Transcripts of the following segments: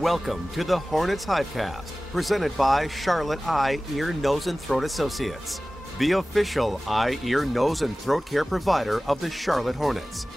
Welcome to the Hornets Hivecast, presented by Charlotte Eye, Ear, Nose, and Throat Associates, the official eye, ear, nose, and throat care provider of the Charlotte Hornets.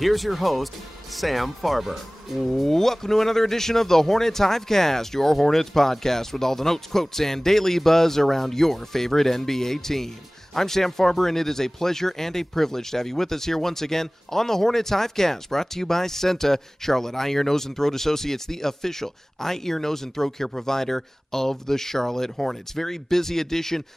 Here's your host, Sam Farber. Welcome to another edition of the Hornets Hivecast, your Hornets podcast with all the notes, quotes, and daily buzz around your favorite NBA team. I'm Sam Farber, and it is a pleasure and a privilege to have you with us here once again on the Hornets Hivecast, brought to you by CEENTA, Charlotte Eye, Ear, Nose, and Throat Associates, the official eye, ear, nose, and throat care provider of the Charlotte Hornets. Very busy edition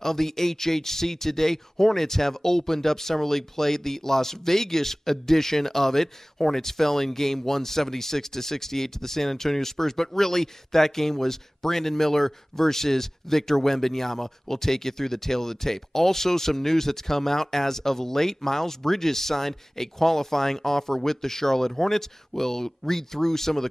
of the HHC today. Hornets have opened up Summer League play, the Las Vegas edition of it. Hornets fell in game 176 to 68 to the San Antonio Spurs, but really that game was Brandon Miller versus Victor Wembanyama. We'll take you through the tail of the tape. Also, some news that's come out as of late. Miles Bridges signed a qualifying offer with the Charlotte Hornets. We'll read through some of the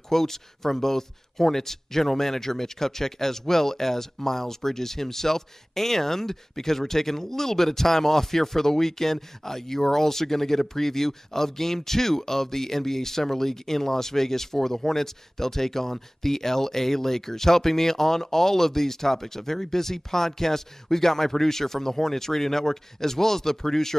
quotes from both Hornets general manager Mitch Kupchak as well as Miles Bridges himself. And because we're taking a little bit of time off here for the weekend, uh, you are also going to get a preview of game two of the NBA Summer League in Las Vegas for the Hornets. They'll take on the LA Lakers. Helping me on all of these topics, a very busy podcast. We've got my producer from the Hornets Radio Network, as well as the producer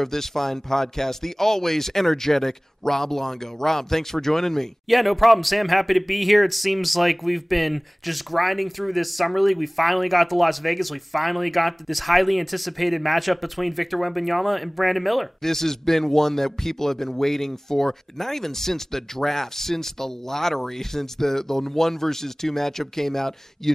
of this fine podcast, the always energetic Rob Longo. Rob, thanks for joining me. Yeah, no problem, Sam. Happy to be here. It seems like we've been just grinding through this summer league. We finally got to Las Vegas. We finally got this highly anticipated matchup between Victor Wembanyama and Brandon Miller. This has been one that people have been waiting for, not even since the draft, since the lottery, since the, the one versus two matchup came out. You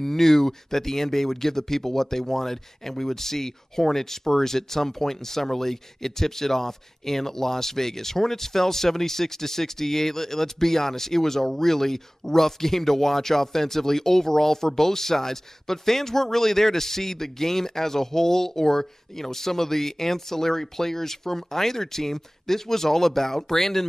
knew that the NBA would give the people what they wanted, and we would see Hornets Spurs at some point in summer league. It tips it off in Las Vegas. Hornets fell 76 to 68. Let's be honest, it was a really rough game to watch offensively overall for both sides, but fans weren't really there to see the game as a whole or, you know, some of the ancillary players from either team. This was all about Brandon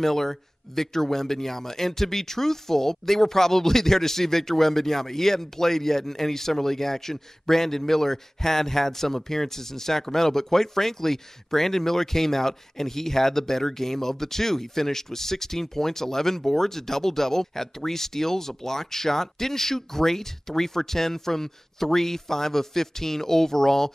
Miller Victor Wembanyama. And to be truthful, they were probably there to see Victor Wembanyama. He hadn't played yet in any summer league action. Brandon Miller had had some appearances in Sacramento, but quite frankly, Brandon Miller came out and he had the better game of the two. He finished with 16 points, 11 boards, a double double, had three steals, a blocked shot. Didn't shoot great, 3 for 10 from 3, 5 of 15 overall,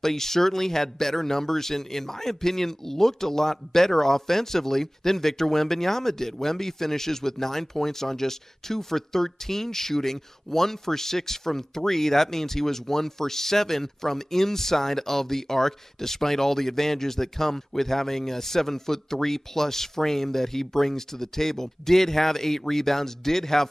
but he certainly had better numbers and in my opinion looked a lot better offensively than Victor Wembanyama did. Wemby finishes with nine points on just two for 13 shooting, one for six from three. That means he was one for seven from inside of the arc, despite all the advantages that come with having a seven foot three plus frame that he brings to the table. Did have eight rebounds, did have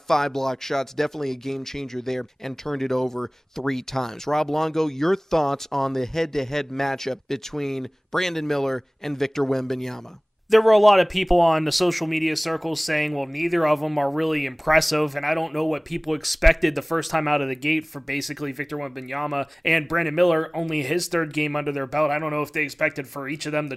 five block shots, definitely a game changer there, and turned it over three times. Rob Longo, your thoughts on the head to head matchup between Brandon Miller and Victor Wembanyama? There were a lot of people on the social media circles saying, well, neither of them are really impressive. And I don't know what people expected the first time out of the gate for basically Victor Wembanyama and Brandon Miller, only his third game under their belt. I don't know if they expected for each of them to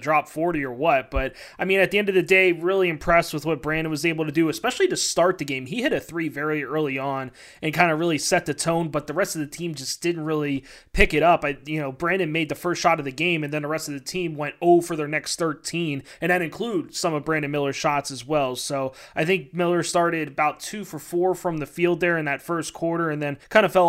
drop 40 or what. But I mean, at the end of the day, really impressed with what Brandon was able to do, especially to start the game. He hit a three very early on and kind of really set the tone, but the rest of the team just didn't really pick it up. I, you know, Brandon made the first shot of the game, and then the rest of the team went 0 for their next 13, and that includes include some of Brandon Miller's shots as well. So I think Miller started about two for four from the field there in that first quarter and then kind of fell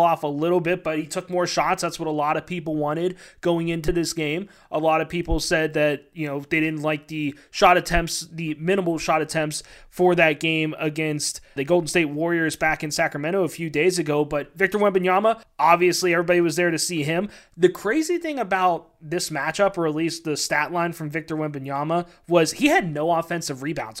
off a little bit, but he took more shots. That's what a lot of people wanted going into this game. A lot of people said that, you know, they didn't like the shot attempts, the minimal shot attempts for that game against the Golden State Warriors back in Sacramento a few days ago. But Victor Wembanyama, obviously everybody was there to see him. The crazy thing about this matchup, or at least the stat line from Victor Wembanyama, was he had no offensive rebounds.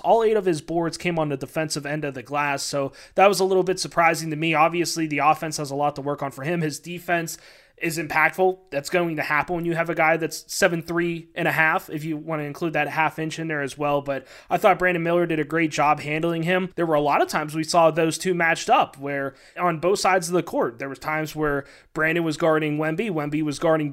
All eight of his boards came on the defensive end of the glass, so that was a little bit surprising to me. Obviously, the offense has a lot to work on for him. His defense is impactful. That's going to happen when you have a guy that's seven three and a half, if you want to include that half inch in there as well. But I thought Brandon Miller did a great job handling him. There were a lot of times we saw those two matched up where on both sides of the court, there was times where Brandon was guarding Wemby, Wemby was guarding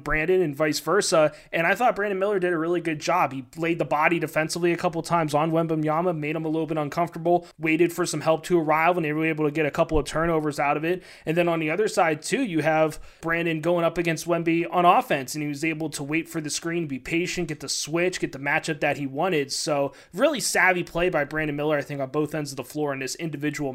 Brandon, and vice versa. And I thought Brandon Miller did a really good job. He laid the body defensively a couple times on Wembanyama, made him a little bit uncomfortable, waited for some help to arrive, and they were able to get a couple of turnovers out of it. And then on the other side, too, you have Brandon going going up against Wemby on offense, and he was able to wait for the screen, be patient, get the switch, get the matchup that he wanted. So, really savvy play by Brandon Miller, I think, on both ends of the floor in this individual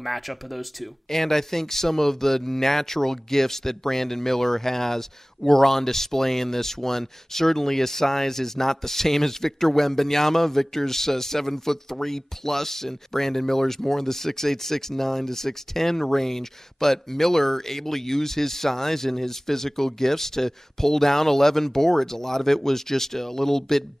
matchup of those two. And I think some of the natural gifts that Brandon Miller has were on display in this one. Certainly, his size is not the same as Victor Wembanyama. Victor's uh, seven foot three plus, and Brandon Miller's more in the six eight, six nine to six ten range. But Miller able to use his size and his physical gifts to pull down 11 boards. A lot of it was just a little bit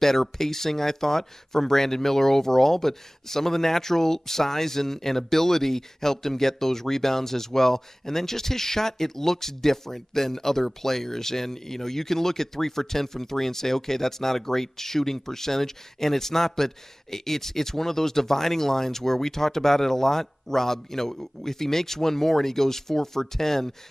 better pacing, I thought, from Brandon Miller overall, but some of the natural size and, and ability helped him get those rebounds as well. And then just his shot, it looks different than other players. And, you know, you can look at three for 10 from three and say, okay, that's not a great shooting percentage. And it's not, but it's, it's one of those dividing lines where we talked about it a lot Rob, you know, if he makes one more and he goes four for 10,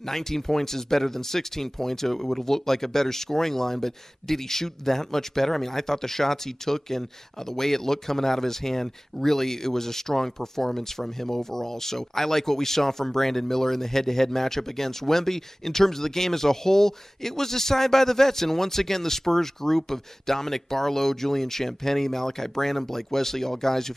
19 points is better than 16 points. It would have looked like a better scoring line, but did he shoot that much better? I mean, I thought the shots he took and uh, the way it looked coming out of his hand, really, it was a strong performance from him overall. So I like what we saw from Brandon Miller in the head to head matchup against Wemby. In terms of the game as a whole, it was decided by the vets. And once again, the Spurs group of Dominic Barlow, Julian Champagnie, Malachi Branham, Blake Wesley, all guys who've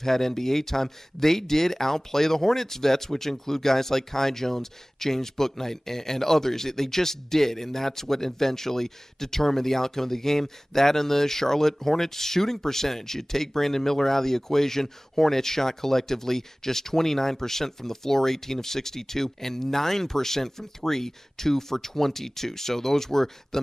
had NBA time, they did outplay the Hornets vets, which include guys like Kai Jones, James Bouknight, and, and others. They just did, and that's what eventually determined the outcome of the game. That and the Charlotte Hornets shooting percentage. You take Brandon Miller out of the equation. Hornets shot collectively just 29% from the floor, 18 of 62, and 9% from three, two for 22. So those were the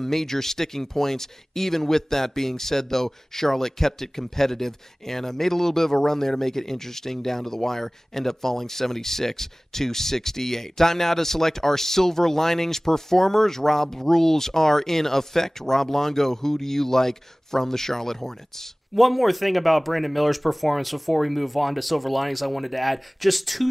major sticking points. Even with that being said, though, Charlotte kept it competitive and uh, made a little bit of a run there to make it interesting down to the wire. End up falling 76 to 68. Time now to select our silver linings performers. Rob rules are in effect. Rob Longo, who do you like from the Charlotte Hornets? One more thing about Brandon Miller's performance before we move on to silver linings, I wanted to add just two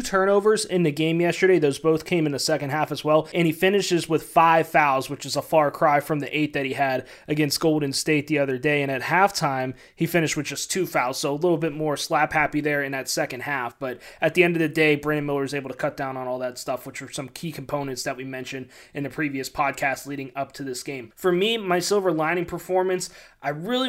turnovers in the game yesterday. Those both came in the second half as well. And he finishes with five fouls, which is a far cry from the eight that he had against Golden State the other day. And at halftime, he finished with just two fouls. So a little bit more slap happy there in that second half. But at the end of the day, Brandon Miller is able to cut down on all that stuff, which are some key components that we mentioned in the previous podcast leading up to this game. For me, my silver lining performance, I really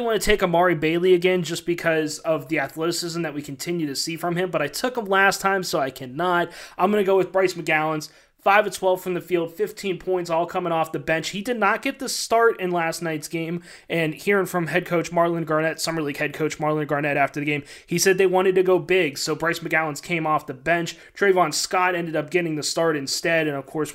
want to take Amari Bailey again just because of the athleticism that we continue to see from him, but I took him last time, so I cannot. I'm going to go with Bryce McGowens. 5 of 12 from the field, 15 points, all coming off the bench. He did not get the start in last night's game. And hearing from head coach Marlon Garnett, Summer League head coach Marlon Garnett after the game, he said they wanted to go big. So Bryce McGowens came off the bench. Trayvon Scott ended up getting the start instead. And of course,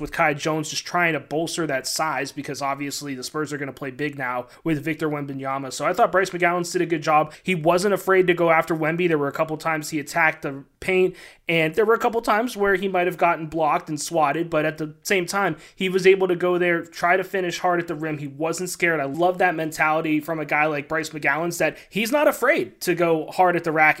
with Kai Jones just trying to bolster that size because obviously the Spurs are going to play big now with Victor Wembanyama. So I thought Bryce McGowens did a good job. He wasn't afraid to go after Wemby. There were a couple times he attacked the paint, and there were a couple times where he might have gotten blocked and swatted but at the same time, he was able to go there, try to finish hard at the rim. He wasn't scared. I love that mentality from a guy like Bryce McGowens that he's not afraid to go hard at the rack,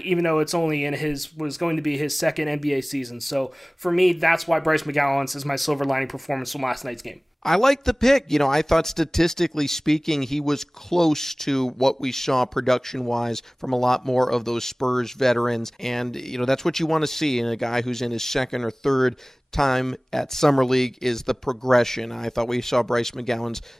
even though it's only in his was going to be his second NBA season. So for me, that's why Bryce McGowens is my silver lining performance from last night's game. I like the pick. You know, I thought statistically speaking, he was close to what we saw production wise from a lot more of those Spurs veterans. And, you know, that's what you want to see in a guy who's in his second or third time at Summer League is the progression. I thought we saw Bryce McGowens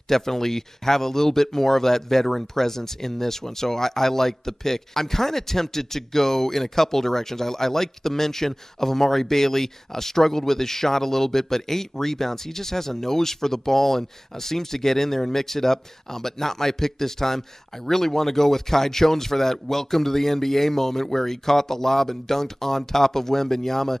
definitely have a little bit more of that veteran presence in this one. So I, I like the pick. I'm kind of tempted to go in a couple directions. I, I like the mention of Amari Bailey. Uh, struggled with his shot a little bit, but eight rebounds. He just has a nose for the ball and uh, seems to get in there and mix it up. Um, but not my pick this time. I really want to go with Kai Jones for that welcome to the NBA moment where he caught the lob and dunked on top of Wembanyama.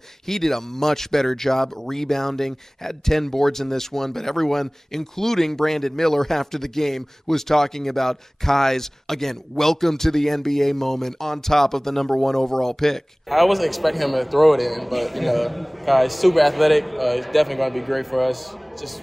He did a much better job job rebounding, had 10 boards in this one, but everyone, including Brandon Miller after the game, was talking about Kai's, again, welcome to the NBA moment on top of the number one overall pick. I wasn't expecting him to throw it in, but, you know, Kai's super athletic. Uh, he's definitely going to be great for us. Just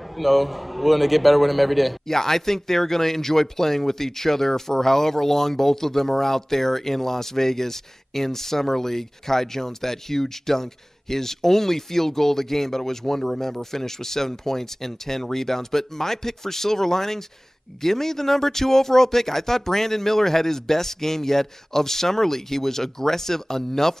you know, willing to get better with him every day. Yeah, I think they're going to enjoy playing with each other for however long both of them are out there in Las Vegas in Summer League. Kai Jones, that huge dunk his only field goal of the game, but it was one to remember, finished with seven points and 10 rebounds. But my pick for Silver Linings, Give me the number two overall pick. I thought Brandon Miller had his best game yet of Summer League. He was aggressive enough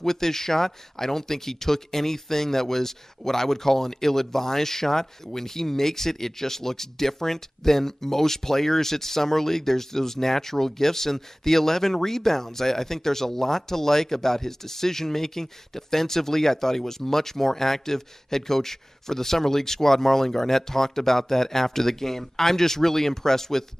with his shot. I don't think he took anything that was what I would call an ill advised shot. When he makes it, it just looks different than most players at Summer League. There's those natural gifts and the 11 rebounds. I, I think there's a lot to like about his decision making. Defensively, I thought he was much more active. Head coach for the Summer League squad, Marlon Garnett, talked about that after the game. I'm just really impressed with with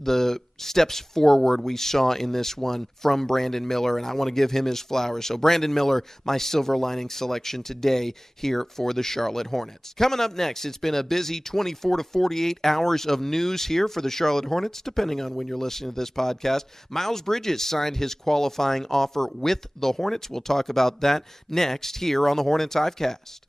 the steps forward we saw in this one from Brandon Miller, and I want to give him his flowers. So, Brandon Miller, my silver lining selection today here for the Charlotte Hornets. Coming up next, it's been a busy 24 to 48 hours of news here for the Charlotte Hornets, depending on when you're listening to this podcast. Miles Bridges signed his qualifying offer with the Hornets. We'll talk about that next here on the Hornets Hivecast.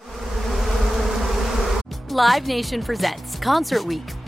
Live Nation presents Concert Week.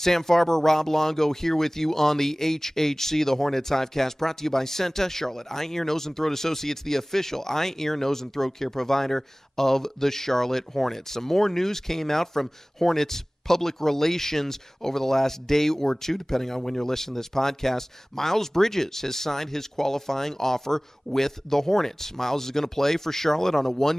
Sam Farber, Rob Longo here with you on the HHC, the Hornets Hivecast, brought to you by CEENTA, Charlotte Eye, Ear, Nose, and Throat Associates, the official eye, ear, nose, and throat care provider of the Charlotte Hornets. Some more news came out from Hornets public relations over the last day or two, depending on when you're listening to this podcast. Miles Bridges has signed his qualifying offer with the Hornets. Miles is going to play for Charlotte on a one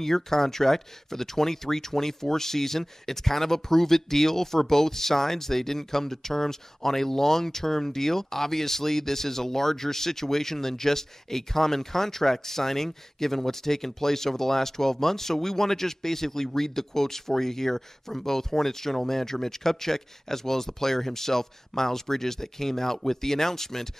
year contract for the 23 24 season. It's kind of a prove it deal for both sides. They didn't come to terms on a long term deal. Obviously, this is a larger situation than just a common contract signing, given what's taken place over the last 12 months. So we want to just basically read the quotes for you here from both Hornets general manager manager Mitch Kupchak, as well as the player himself, Miles Bridges, that came out with the announcement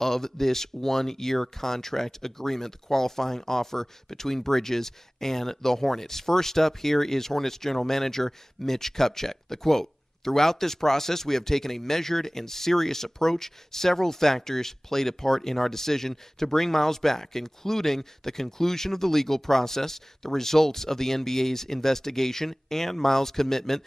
of this one year contract agreement, the qualifying offer between Bridges and the Hornets. First up here is Hornets general manager Mitch Kupchak. The quote Throughout this process, we have taken a measured and serious approach. Several factors played a part in our decision to bring Miles back, including the conclusion of the legal process, the results of the NBA's investigation, and Miles' commitment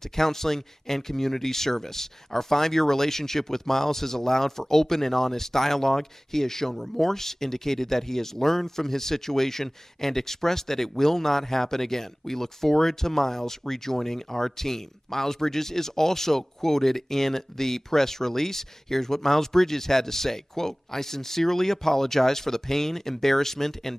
to counseling and community service. Our five year relationship with Miles has allowed for open and honest dialogue. He has shown remorse, indicated that he has learned from his situation, and expressed that it will not happen again. We look forward to Miles rejoining our team. Miles Bridges is also quoted in the press release. Here's what Miles Bridges had to say quote, I sincerely apologize for the pain, embarrassment, and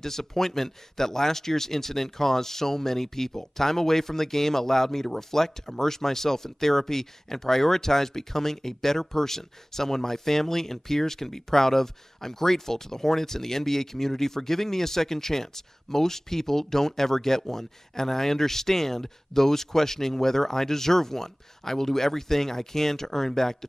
disappointment that last year's incident caused so many people. Time away from the game allowed me to reflect, immerse myself in therapy, and prioritize becoming a better person, someone my family and peers can be proud of. I'm grateful to the Hornets and the NBA community for giving me a second chance. Most people don't ever get one, and I understand those questioning whether I deserve one. I will everything I can to earn back the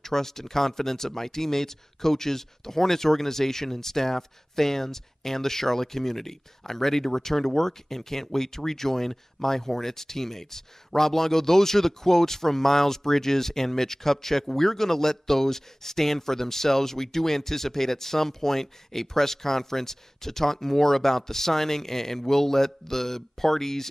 trust and confidence of my teammates, coaches, the Hornets organization and staff, fans, and the Charlotte community. I'm ready to return to work and can't wait to rejoin my Hornets teammates. Rob Longo, those are the quotes from Miles Bridges and Mitch Kupchak. We're going to let those stand for themselves. We do anticipate at some point a press conference to talk more about the signing, and we'll let the parties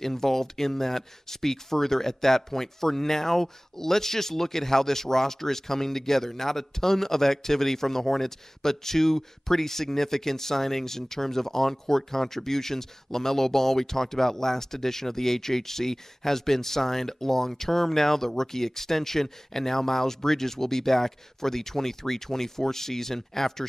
involved in that speak further at that point. For now, let's just look at how this roster is coming together. Not a ton of activity from the Hornets, but two pretty significant signings in terms terms of on court contributions. LaMelo Ball, we talked about last edition of the HHC, has been signed long term now, the rookie extension, and now Miles Bridges will be back for the 23 24 season after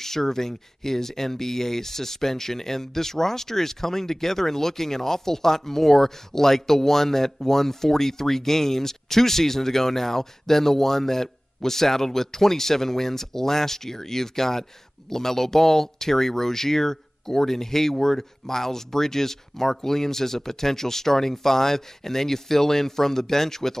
serving his NBA suspension. And this roster is coming together and looking an awful lot more like the one that won 43 games two seasons ago now than the one that was saddled with 27 wins last year. You've got LaMelo Ball, Terry Rozier, Gordon Hayward, Miles Bridges, Mark Williams as a potential starting five, and then you fill in from the bench with a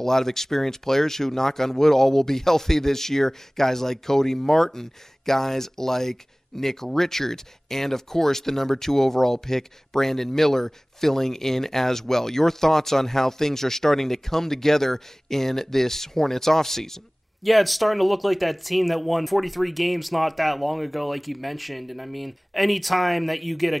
lot of experienced players who, knock on wood, all will be healthy this year. Guys like Cody Martin, guys like Nick Richards, and of course the number two overall pick, Brandon Miller, filling in as well. Your thoughts on how things are starting to come together in this Hornets offseason? Yeah, it's starting to look like that team that won 43 games not that long ago, like you mentioned. And I mean, anytime that you get a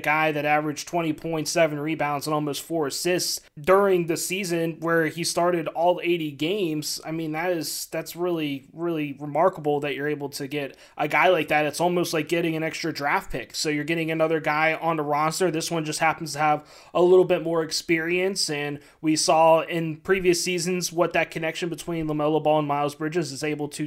guy that averaged 20.7 rebounds and almost four assists during the season where he started all 80 games, I mean, that is that's really, really remarkable that you're able to get a guy like that. It's almost like getting an extra draft pick. So you're getting another guy on the roster. This one just happens to have a little bit more experience. And we saw in previous seasons what that connection between LaMelo Ball and Miles Bridges is able to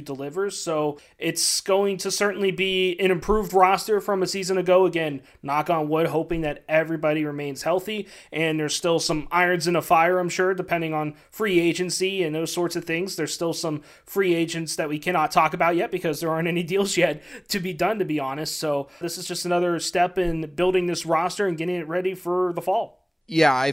deliver. So it's going to certainly be an improved roster from a season ago. Again, knock on wood, hoping that everybody remains healthy. And there's still some irons in the fire, I'm sure, depending on free agency and those sorts of things. There's still some free agents that we cannot talk about yet because there aren't any deals yet to be done, to be honest. So this is just another step in building this roster and getting it ready for the fall. Yeah, I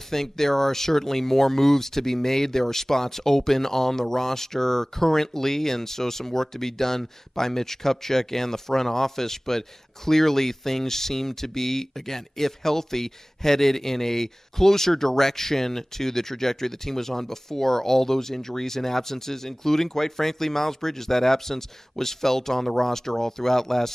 think there are certainly more moves to be made. There are spots open on the roster currently, and so some work to be done by Mitch Kupchak and the front office. But clearly, things seem to be, again, if healthy, headed in a closer direction to the trajectory the team was on before all those injuries and absences, including, quite frankly, Miles Bridges. That absence was felt on the roster all throughout last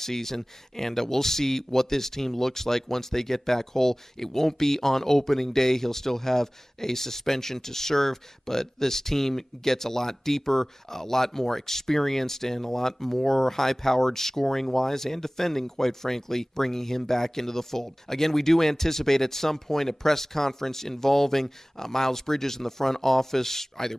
season, and uh, we'll see what this team looks like once they get back whole. It won't be on opening day. He'll still have a suspension to serve, but this team gets a lot deeper, a lot more experienced, and a lot more high powered scoring wise and defending, quite frankly, bringing him back into the fold. Again, we do anticipate at some point a press conference involving uh, Miles Bridges in the front office, either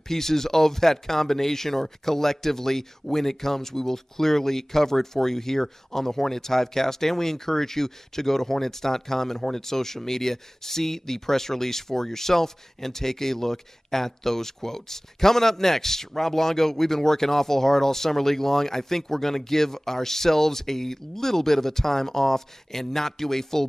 pieces of that combination or collectively when it comes. We will clearly cover it for you here on the Hornets Hivecast, and we encourage you to go to Hornets.com and Hornets social media, see the press press release for yourself and take a look at those quotes. Coming up next, Rob Longo, we've been working awful hard all summer league long. I think we're going to give ourselves a little bit of a time off and not do a full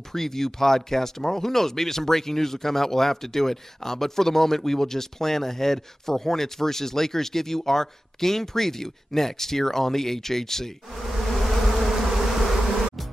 preview podcast tomorrow. Who knows? Maybe some breaking news will come out. We'll have to do it. Uh, but for the moment, we will just plan ahead for Hornets versus Lakers, give you our game preview next here on the HHC.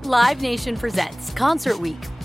Live Nation presents Concert Week.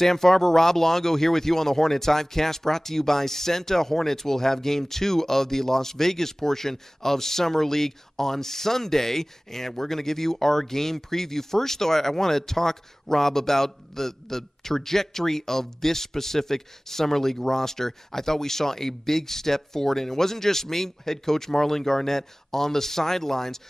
Sam Farber, Rob Longo here with you on the Hornets Hivecast, brought to you by CEENTA. Hornets will have game two of the Las Vegas portion of Summer League on Sunday, and we're going to give you our game preview. First, though, I, I want to talk, Rob, about the, the trajectory of this specific Summer League roster. I thought we saw a big step forward, and it wasn't just me. Head coach Marlon Garnett on the sidelines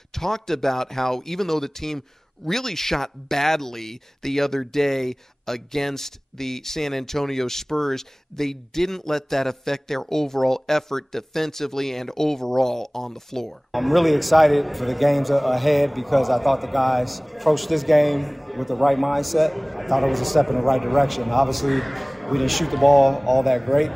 talked about how even though the team really shot badly the other day against the San Antonio Spurs, they didn't let that affect their overall effort defensively and overall on the floor. I'm really excited for the games ahead because I thought the guys approached this game with the right mindset. I thought it was a step in the right direction. Obviously, we didn't shoot the ball all that great,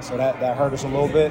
so that, that hurt us a little bit.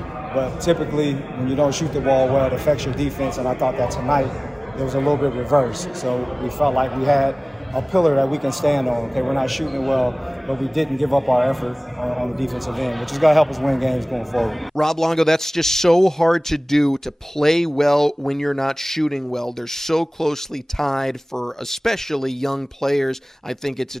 But typically, when you don't shoot the ball well, it affects your defense, and I thought that tonight it was a little bit reversed. So we felt like we had a pillar that we can stand on. Okay, we're not shooting it well, but we didn't give up our effort on, on the defensive end, which is going to help us win games going forward. Rob Longo, that's just so hard to do to play well when you're not shooting well. They're so closely tied for especially young players. I think it's a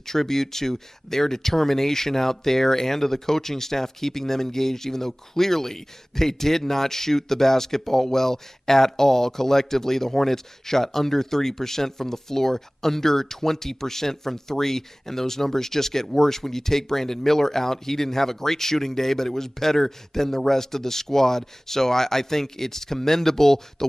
tribute to their determination out there and to the coaching staff keeping them engaged, even though clearly they did not shoot the basketball well at all. Collectively, the Hornets shot under 30% from the floor, under 20% from three, and those numbers just get worse when you take Brandon Miller out. He didn't have a great shooting day, but it was better than the rest of the squad. So I, I think it's commendable the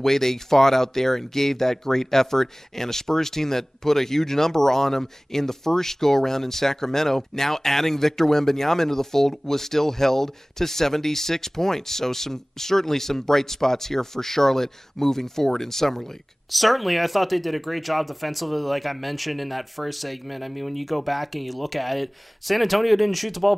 way they fought out there and gave that great effort. And a Spurs team that put a huge number on them in the first go around in Sacramento, now adding Victor Wembanyama into the fold, was still held to 76 points. So some certainly some bright spots here for Charlotte moving forward in summer league. Certainly, I thought they did a great job defensively, like I mentioned in that first segment. I mean, when you go back and you look at it, San Antonio didn't shoot the ball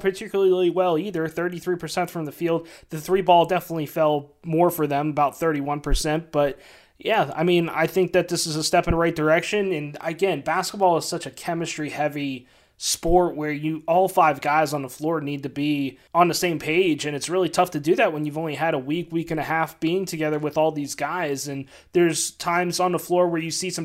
particularly well either 33% from the field. The three ball definitely fell more for them, about 31%. But yeah, I mean, I think that this is a step in the right direction. And again, basketball is such a chemistry heavy sport where you all five guys on the floor need to be on the same page. And it's really tough to do that when you've only had a week week and a half being together with all these guys. And there's times on the floor where you see some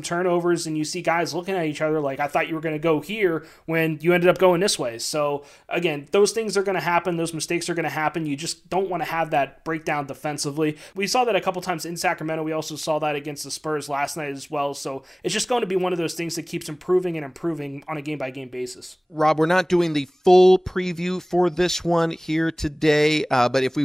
turnovers and you see guys looking at each other like I thought you were going to go here when you ended up going this way. So again those things are going to happen. Those mistakes are going to happen. You just don't want to have that breakdown defensively. We saw that a couple times in Sacramento. We also saw that against the Spurs last night as well. So it's just going to be one of those things that keeps improving and improving on a game by game basis Rob, we're not doing the full preview for this one here today, uh, but if we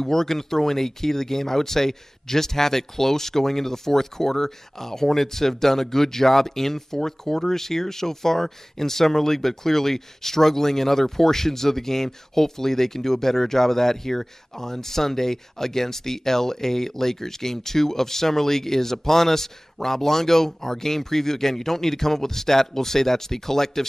were going to throw in a key to the game, I would say just have it close going into the fourth quarter. Uh, Hornets have done a good job in fourth quarters here so far in Summer League, but clearly struggling in other portions of the game. Hopefully, they can do a better job of that here on Sunday against the LA Lakers. Game two of Summer League is upon us. Rob Longo, our game preview. Again, you don't need to come up with a stat. We'll say that's the collective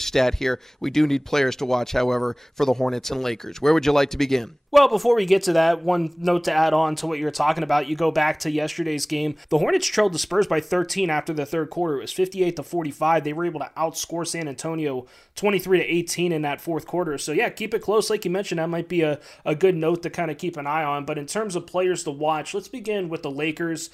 stat here. We do need players to watch, however, for the Hornets and Lakers. Where would you like to begin? Well, before we get to that, one note to add on to what you're talking about, you go back to yesterday's game. The Hornets trailed the Spurs by 13 after the third quarter. It was 58 to 45. They were able to outscore San Antonio 23 to 18 in that fourth quarter. So yeah, keep it close. Like you mentioned, that might be a, a good note to kind of keep an eye on. But in terms of players to watch, let's begin with the Lakers.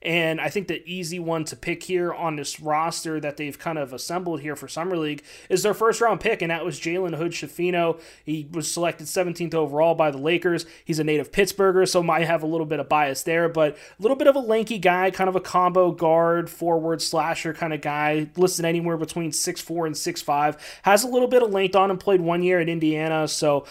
And I think the easy one to pick here on this roster that they've kind of assembled here for Summer League is their first round pick, and that was Jalen Hood Schifino. He was selected 17th overall by the Lakers. Lakers. He's a native Pittsburgher, so might have a little bit of bias there, but a little bit of a lanky guy, kind of a combo guard, forward, slasher kind of guy, listed anywhere between six four and six five. Has a little bit of length on him, played one year at Indiana, so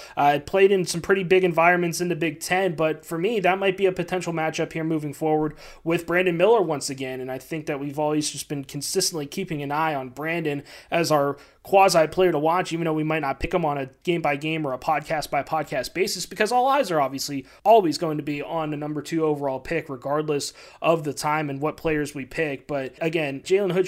uh, played in some pretty big environments in the Big Ten, but for me, that might be a potential matchup here moving forward with Brandon Miller once again, and I think that we've always just been consistently keeping an eye on Brandon as our quasi player to watch, even though we might not pick him on a game by game or a podcast by podcast basis, because all eyes are obviously always going to be on the number two overall pick, regardless of the time and what players we pick. But again, Jalen Hood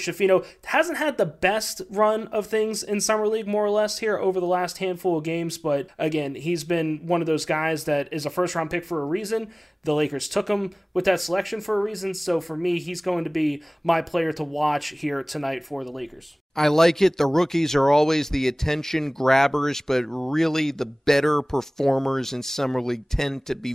Schifino hasn't had the best run of things in Summer League, more or less, here over the last handful of games. But again, he's been one of those guys that is a first round pick for a reason. The Lakers took him with that selection for a reason. So for me, he's going to be my player to watch here tonight for the Lakers. I like it. The rookies are always the attention grabbers, but really the better performers in Summer League tend to be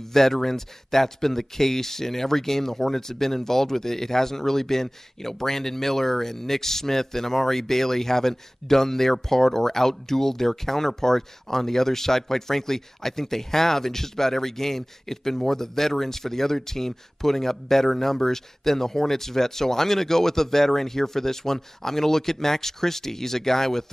veterans. That's been the case in every game the Hornets have been involved with. It, hasn't really been, you know, Brandon Miller and Nick Smith and Amari Bailey haven't done their part or outdueled their counterpart on the other side. Quite frankly, I think they have in just about every game. It's been more the veterans for the other team putting up better numbers than the Hornets vet. So I'm going to go with a veteran here for this one. I'm going to look at Max Christie. He's a guy with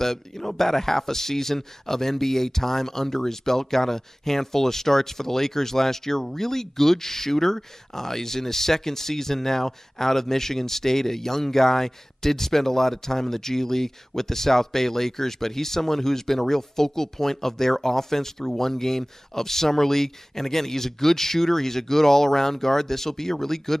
uh, you know about a half a season of NBA time under his belt. Got a handful of starts for the Lakers last year. Really good shooter. Uh, he's in his second season now out of Michigan State. A young guy. Did spend a lot of time in the G League with the South Bay Lakers, but he's someone who's been a real focal point of their offense through one game of Summer League. And again, he's a good shooter. He's a good all around guard. This will be a really good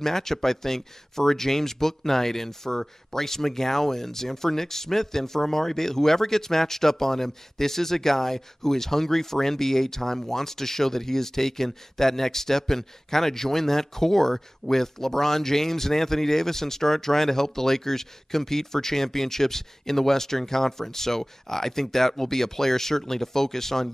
matchup, I think, for a James Bouknight and for Bryce McGowens and for Nick Smith and for Amari Bailey. Whoever gets matched up on him, this is a guy who is hungry for NBA time, wants to show that he has taken that next step and kind of join that core with LeBron James and Anthony Davis and start trying to help the Lakers compete for championships in the Western Conference. So uh, I think that will be a player certainly to focus on.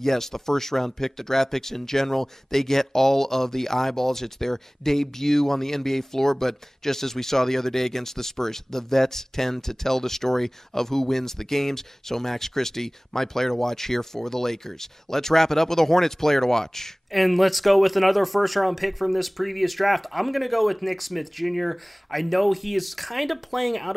Yes, the first round pick, the draft picks in general, they get all of the eyeballs. It's their debut on the NBA floor, but just as we saw the other day against the Spurs, the vets tend to tell the story of who wins the games. So Max Christie, my player to watch here for the Lakers. Let's wrap it up with a Hornets player to watch. And let's go with another first round pick from this previous draft. I'm going to go with Nick Smith Jr. I know he is kind of playing out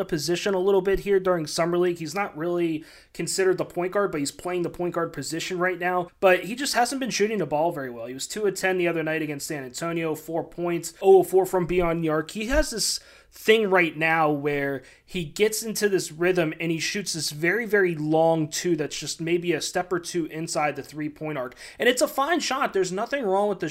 of position a little bit here during Summer League. He's not really considered the point guard, but he's playing the point guard position right now. But he just hasn't been shooting the ball very well. He was 2 of 10 the other night against San Antonio, 4 points, 0 4 from beyond the arc. He has this thing right now where he gets into this rhythm and he shoots this very, very long two that's just maybe a step or two inside the three point arc. And it's a fine shot. There's nothing wrong with the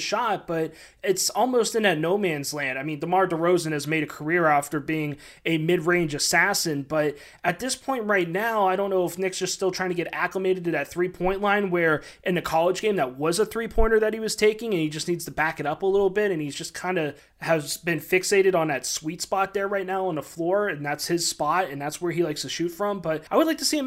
shot, but it's almost in that no man's land. I mean, DeMar DeRozan has made a career after being a mid range assassin, but at this point right now, I don't know if Nick's just still trying to get acclimated to that three point line where in the college game that was a three pointer that he was taking and he just needs to back it up a little bit and he's just kind of has been fixated on that sweet spot there right now on the floor and that's his spot and that's where he likes to shoot from. But I would like to see him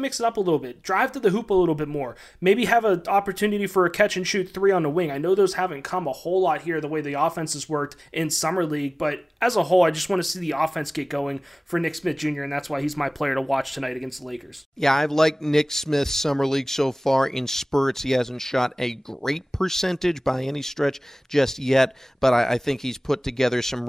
mix it up a little bit, drive to the hoop a little bit more, maybe have an opportunity for a catch and shoot three on the wing. I know those haven't come a whole lot here the way the offense has worked in Summer League, but as a whole, I just want to see the offense get going for Nick Smith Jr., and that's why he's my player to watch tonight against the Lakers. Yeah, I've liked Nick Smith's Summer League so far in spurts. He hasn't shot a great percentage by any stretch just yet, but I, I think he's put together some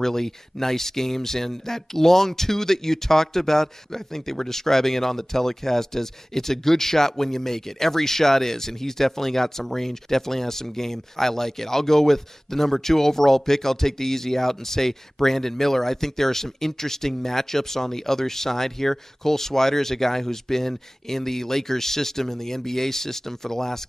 really nice games. And that long two that you talked about, I think they were describing it on the telecast as it's a good shot when you make it. Every shot is, and he's definitely got some range, definitely has some game. I like it. I'll go with the number two overall pick. I'll take the easy out and say Brandon. Brandon Miller. I think there are some interesting matchups on the other side here. Cole Swider is a guy who's been in the Lakers system, in the NBA system for the last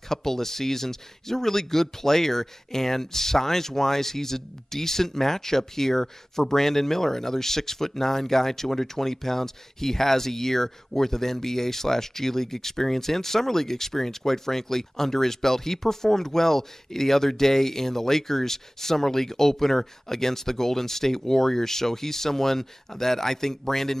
couple of seasons. He's a really good player, and size wise, he's a decent matchup here for Brandon Miller. Another six foot nine guy, 220 pounds. He has a year worth of NBA slash G League experience and Summer League experience, quite frankly, under his belt. He performed well the other day in the Lakers Summer League opener against the Golden State Warriors. So he's someone that I think Brandon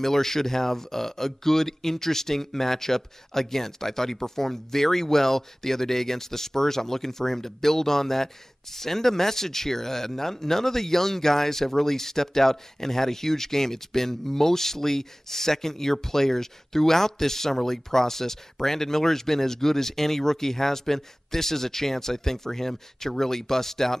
Miller should have a, a good, interesting matchup against. I thought he performed very well the other day against the Spurs. I'm looking for him to build on that send a message here. Uh, none, none of the young guys have really stepped out and had a huge game. It's been mostly second year players throughout this Summer League process. Brandon Miller has been as good as any rookie has been. This is a chance, I think, for him to really bust out,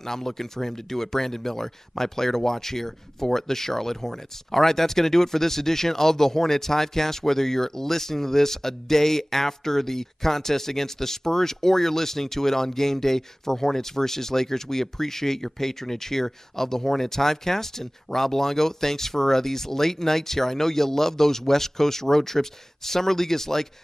and I'm looking for him to do it. Brandon Miller, my player to watch here for the Charlotte Hornets. All right, that's going to do it for this edition of the Hornets Hivecast. Whether you're listening to this a day after the contest against the Spurs or you're listening to it on game day for Hornets versus Lakers. We appreciate your patronage here of the Hornets Hivecast. And Rob Longo, thanks for uh, these late nights here. I know you love those West Coast road trips. Summer League is like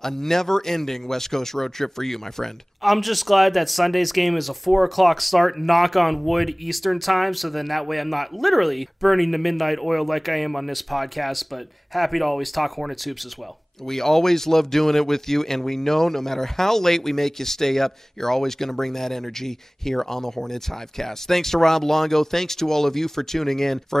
a never ending West Coast road trip for you, my friend. I'm just glad that Sunday's game is a 4 o'clock start, knock on wood, Eastern time. So then that way I'm not literally burning the midnight oil like I am on this podcast, but happy to always talk Hornets hoops as well. We always love doing it with you, and we know no matter how late we make you stay up, you're always going to bring that energy here on the Hornets Hivecast. Thanks to Rob Longo. Thanks to all of you for tuning in. For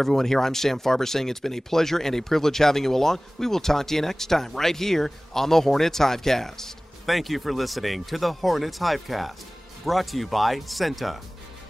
everyone here, I'm Sam Farber saying it's been a pleasure and a privilege having you along. We will talk to you next time right here on the Hornets Hivecast. Thank you for listening to the Hornets Hivecast, brought to you by CEENTA,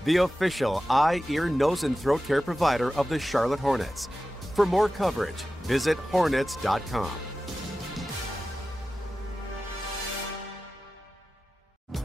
the official eye, ear, nose, and throat care provider of the Charlotte Hornets. For more coverage, visit hornets.com.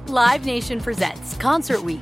Live Nation presents Concert Week.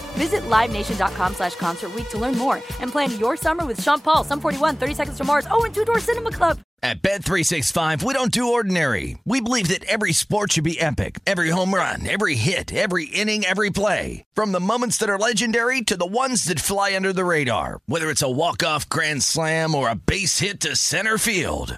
Visit LiveNation.com slash Concert to learn more and plan your summer with Sean Paul, Sum 41, 30 Seconds to Mars, oh, and Two Door Cinema Club. At Bet365, we don't do ordinary. We believe that every sport should be epic. Every home run, every hit, every inning, every play. From the moments that are legendary to the ones that fly under the radar. Whether it's a walk-off grand slam or a base hit to center field.